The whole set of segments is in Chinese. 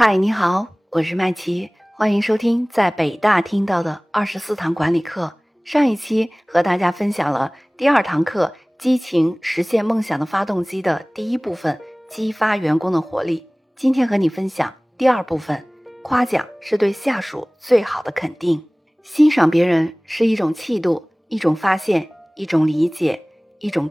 嗨，你好，我是麦琪，欢迎收听在北大听到的二十四堂管理课。上一期和大家分享了第二堂课“激情实现梦想的发动机”的第一部分，激发员工的活力。今天和你分享第二部分，夸奖是对下属最好的肯定。欣赏别人是一种气度，一种发现，一种理解，一种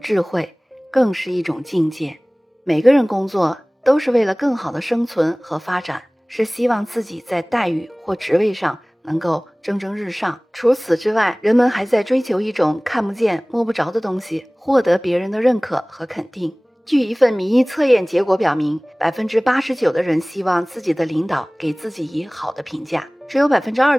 智慧，更是一种境界。每个人工作。都是为了更好的生存和发展，是希望自己在待遇或职位上能够蒸蒸日上。除此之外，人们还在追求一种看不见摸不着的东西，获得别人的认可和肯定。据一份民意测验结果表明，百分之八十九的人希望自己的领导给自己以好的评价，只有百分之二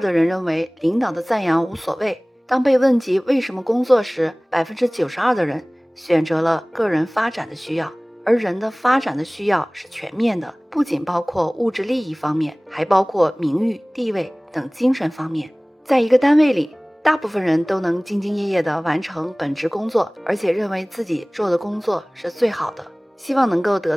的人认为领导的赞扬无所谓。当被问及为什么工作时，百分之九十二的人选择了个人发展的需要。而人的发展的需要是全面的，不仅包括物质利益方面，还包括名誉、地位等精神方面。在一个单位里，大部分人都能兢兢业业地完成本职工作，而且认为自己做的工作是最好的，希望能够得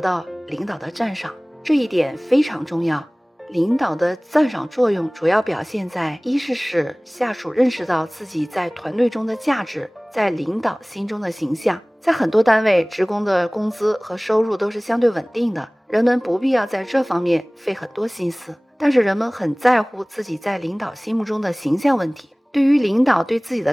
到领导的赞赏。这一点非常重要。领导的赞赏作用主要表现在：一是使下属认识到自己在团队中的价值，在领导心中的形象。在很多单位，职工的工资和收入都是相对稳定的，人们不必要在这方面费很多心思。但是人们很在乎自己在领导心目中的形象问题，对于领导对自己的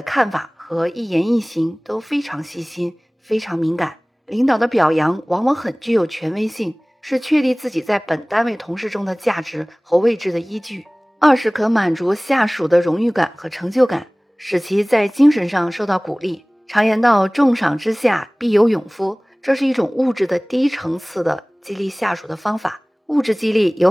看法和一言一行都非常细心、非常敏感。领导的表扬往往很具有权威性，是确立自己在本单位同事中的价值和位置的依据。二是可满足下属的荣誉感和成就感，使其在精神上受到鼓励。常言道：“重赏之下必有勇夫。”这是一种物质的低层次的激励下属的方法。物质激励有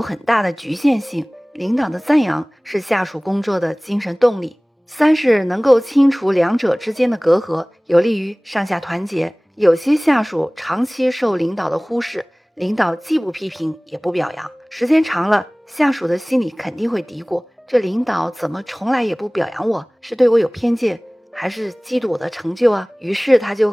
很大的局限性，领导的赞扬是下属工作的精神动力。三是能够清除两者之间的隔阂，有利于上下团结。有些下属长期受领导的忽视，领导既不批评也不表扬，时间长了，下属的心里肯定会嘀咕：这领导怎么从来也不表扬我？是对我有偏见？还是嫉妒我的成就啊？于是他就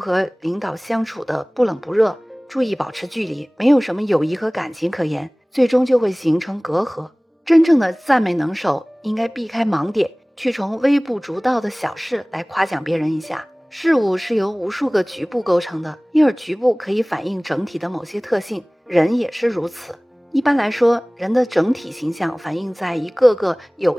和领导相处的不冷不热，注意保持距离，没有什么友谊和感情可言，最终就会形成隔阂。真正的赞美能手，应该避开盲点，去从微不足道的小事来夸奖别人一下。事物是由无数个局部构成的，因而局部可以反映整体的某些特性，人也是如此。一般来说，人的整体形象反映在一个个有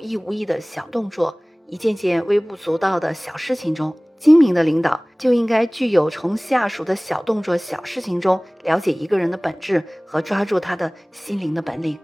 意无意的小动作。一件件微不足道的小事情中，精明的领导就应该具有从下属的小动作、小事情中了解一个人的本质和抓住他的心灵的本领。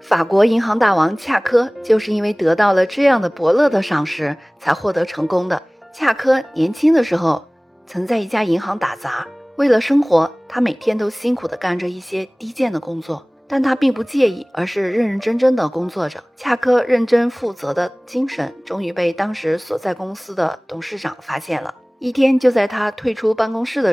法国银行大王恰科就是因为得到了这样的伯乐的赏识，才获得成功的。恰科年轻的时候曾在一家银行打杂，为了生活，他每天都辛苦地干着一些低贱的工作。但他并不介意，而是认认真真的工作着。恰科认真负责的精神，终于被当时所在公司的董事长发现了。一天，就在他退出办公室的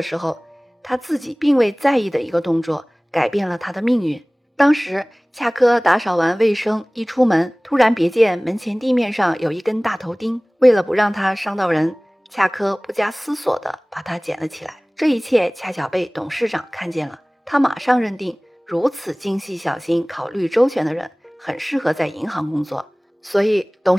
时候，他自己并未在意的一个动作，改变了他的命运。当时，恰科打扫完卫生，一出门，突然别见门前地面上有一根大头钉。为了不让它伤到人，恰科不加思索地把它捡了起来。这一切恰巧被董事长看见了，他马上认定。如此精细小心、考虑周全的人，很适合在银行工作。所以，董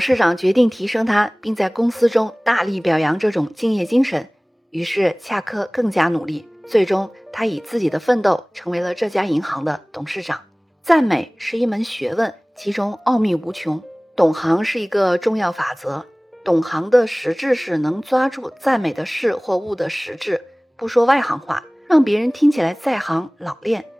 事长决定提升他，并在公司中大力表扬这种敬业精神。于是，恰科更加努力，最终他以自己的奋斗成为了这家银行的董事长。赞美是一门学问，其中奥秘无穷。懂行是一个重要法则。懂行的实质是能抓住赞美的事或物的实质，不说外行话，让别人听起来在行老练。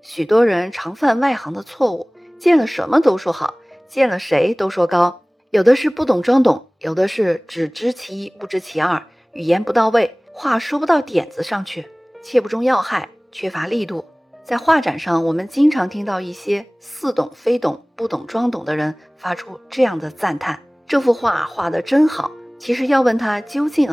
许多人常犯外行的错误，见了什么都说好，见了谁都说高。有的是不懂装懂，有的是只知其一不知其二，语言不到位，话说不到点子上去，切不中要害，缺乏力度。在画展上，我们经常听到一些似懂非懂、不懂装懂的人发出这样的赞叹：“这幅画画得真好。”其实要问他究竟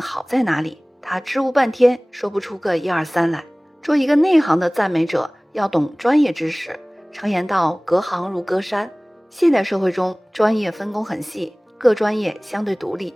好在哪里，他支吾半天说不出个一二三来。做一个内行的赞美者。要懂专业知识。常言道：“隔行如隔山。”现代社会中，专业分工很细，各专业相对独立，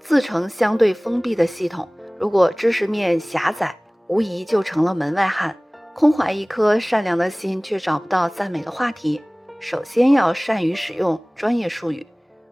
自成相对封闭的系统。如果知识面狭窄，无疑就成了门外汉，空怀一颗善良的心，却找不到赞美的话题。首先要善于使用专业术语。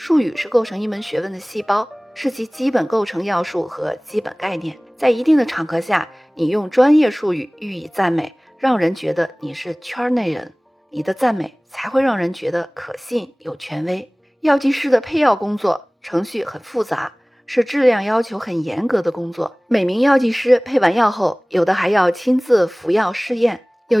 术语是构成一门学问的细胞，是其基本构成要素和基本概念。在一定的场合下，你用专业术语予以赞美，让人觉得你是圈内人，你的赞美才会让人觉得可信有权威。药剂师的配药工作程序很复杂，是质量要求很严格的工作。每名药剂师配完药后，有的还要亲自服药试验。有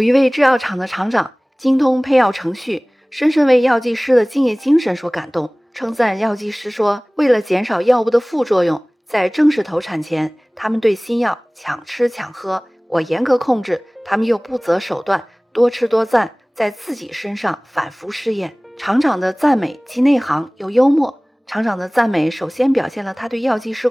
一位制药厂的厂长精通配药程序，深深为药剂师的敬业精神所感动。称赞药剂师说：“为了减少药物的副作用，在正式投产前，他们对新药抢吃抢喝，我严格控制，他们又不择手段，多吃多赞，在自己身上反复试验。”厂长的赞美既内行又幽默。厂长的赞美首先表现了他对药剂师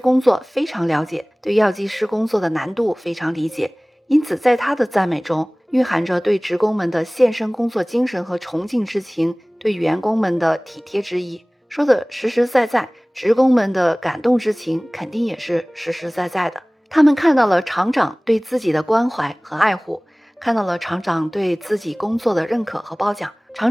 工作非常了解，对药剂师工作的难度非常理解，因此在他的赞美中蕴含着对职工们的献身工作精神和崇敬之情，对员工们的体贴之意。说的实实在在，职工们的感动之情肯定也是实实在在的。他们看到了厂长对自己的关怀和爱护，看到了厂长对自己工作的认可和褒奖。厂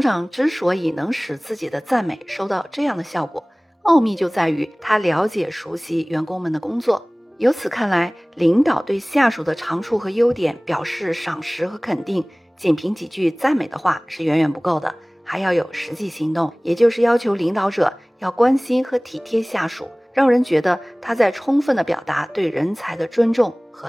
长之所以能使自己的赞美收到这样的效果，奥秘就在于他了解熟悉员工们的工作。由此看来，领导对下属的长处和优点表示赏识和肯定，仅凭几句赞美的话是远远不够的。还要有实际行动，也就是要求领导者要关心和体贴下属，让人觉得他在充分的表达对人才的尊重和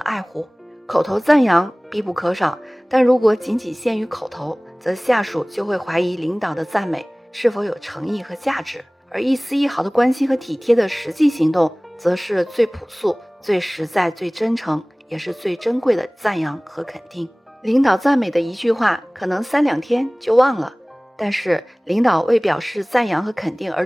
爱护。口头赞扬必不可少，但如果仅仅限于口头，则下属就会怀疑领导的赞美是否有诚意和价值。而一丝一毫的关心和体贴的实际行动，则是最朴素、最实在、最真诚，也是最珍贵的赞扬和肯定。领导赞美的一句话，可能三两天就忘了。但是，领导为表示赞扬和肯定而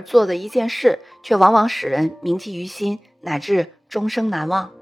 做的一件事，却往往使人铭记于心，乃至终生难忘。